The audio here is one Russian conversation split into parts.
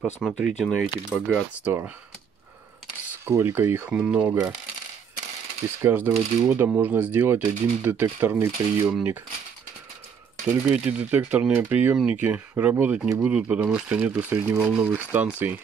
Посмотрите на эти богатства. Сколько их много. Из каждого диода можно сделать один детекторный приемник. Только эти детекторные приемники работать не будут, потому что нету средневолновых станций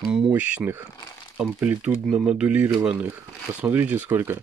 мощных, амплитудно модулированных. Посмотрите сколько.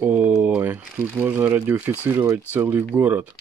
Ой, тут можно радиофицировать целый город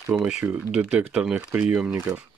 с помощью детекторных приемников.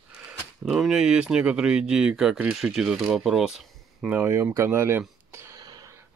Но у меня есть некоторые идеи, как решить этот вопрос. На моем канале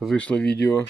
вышло видео,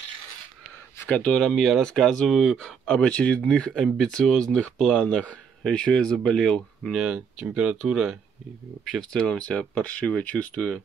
в котором я рассказываю об очередных амбициозных планах. А еще я заболел. У меня температура и вообще в целом себя паршиво чувствую.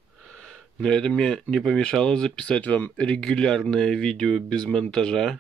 Но это мне не помешало записать вам регулярное видео без монтажа.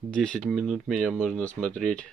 10 минут меня можно смотреть.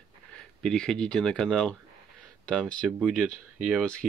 Переходите на канал, там все будет. Я вас